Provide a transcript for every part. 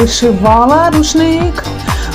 Вишивала рушник,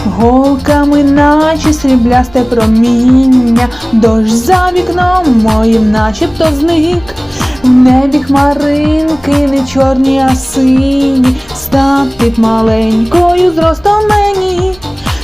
голками, наче сріблясте проміння, дощ за вікном моїм начебто зник. В небі хмаринки не чорні, а сині, став під маленькою зростом мені.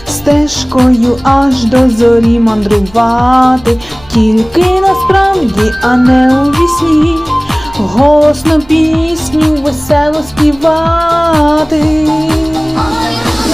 Стежкою аж до зорі мандрувати, тільки насправді, а не у вісні, голосно пісню весело співати.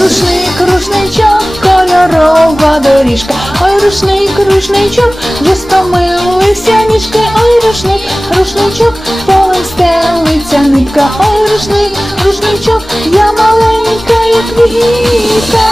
Рушник, рушничок, кольорова доріжка, ой, рушник, рушничок, вже стомилися ніжки, ой, рушник, рушничок, полем стелиться нитка, ой, рушник, рушничок, я маленька, як квітка,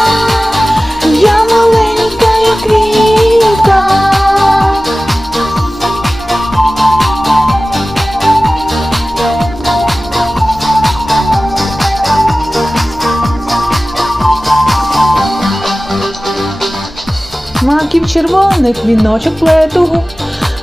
маків червоних віночок плету.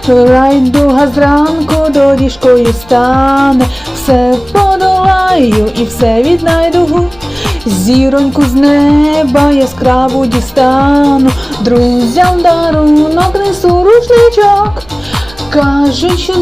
Райдуга зранку до доріжкою стане, все подолаю і все віднайду. Зіроньку з неба яскраву дістану, друзям дарунок несу рушничок. Кажуть, що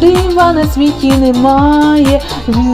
дива на світі немає,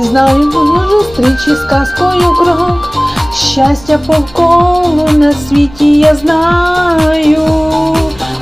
Знаю, зустрічі з казкою крок. Щастя по колу на світі я знаю.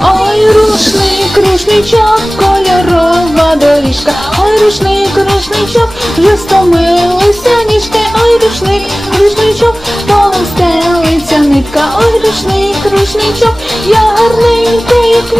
Ой, рушник, рушничок, кольорова доріжка, ой, рушник, рушничок, вже стомилися ніжки, ой, рушник, рушничок, полем стелиться нитка, ой, рушник, рушничок, я гарненька, як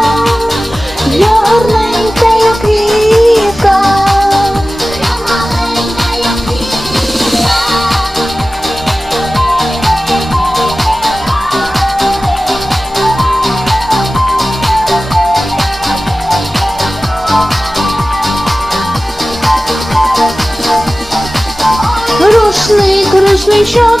рушничок,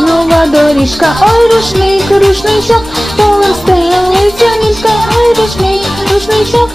нова доріжка, ой, рушник, рушничок, полем стелиться ніжка, ой, рушник, рушничок,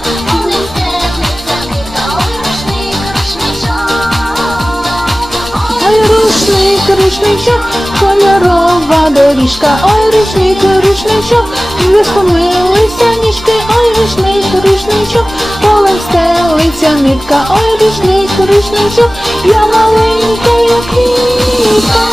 ой, рушник, рушничок, кольорова доріжка, ой, рушник, рушничок, вже схомилися ніжки, ой, рушник, рушничок, полем стелиться нитка, нитка, ой, рушничку, рушничок, я маленька, як квітка,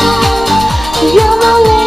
я маленька.